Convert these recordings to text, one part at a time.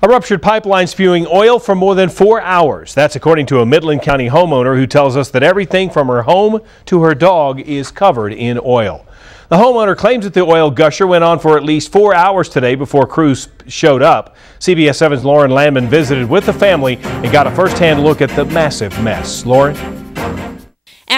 A ruptured pipeline spewing oil for more than four hours. That's according to a Midland County homeowner who tells us that everything from her home to her dog is covered in oil. The homeowner claims that the oil gusher went on for at least four hours today before crews showed up. CBS 7's Lauren Landman visited with the family and got a first-hand look at the massive mess. Lauren?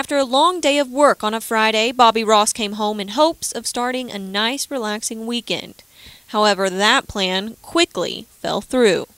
After a long day of work on a Friday, Bobby Ross came home in hopes of starting a nice, relaxing weekend. However, that plan quickly fell through.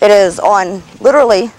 It is on literally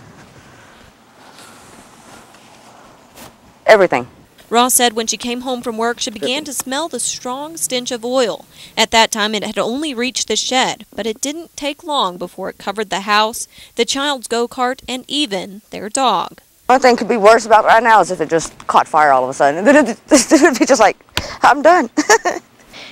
everything. Ross said when she came home from work, she began to smell the strong stench of oil. At that time, it had only reached the shed, but it didn't take long before it covered the house, the child's go kart, and even their dog. One thing could be worse about right now is if it just caught fire all of a sudden. Then it would be just like, I'm done.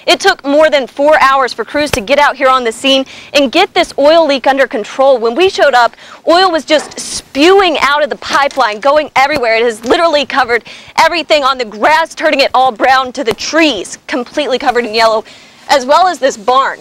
It took more than four hours for crews to get out here on the scene and get this oil leak under control. When we showed up, oil was just spewing out of the pipeline, going everywhere. It has literally covered everything on the grass, turning it all brown to the trees, completely covered in yellow, as well as this barn.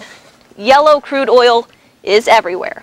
Yellow crude oil is everywhere.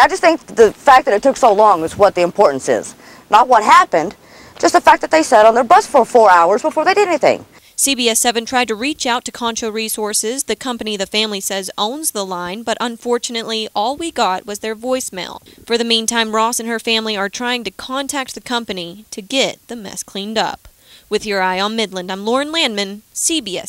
I just think the fact that it took so long is what the importance is. Not what happened, just the fact that they sat on their bus for four hours before they did anything. CBS 7 tried to reach out to Concho Resources, the company the family says owns the line, but unfortunately, all we got was their voicemail. For the meantime, Ross and her family are trying to contact the company to get the mess cleaned up. With your eye on Midland, I'm Lauren Landman, CBS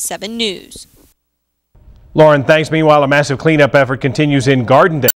7 News. Lauren, thanks. Meanwhile, a massive cleanup effort continues in Gardendale.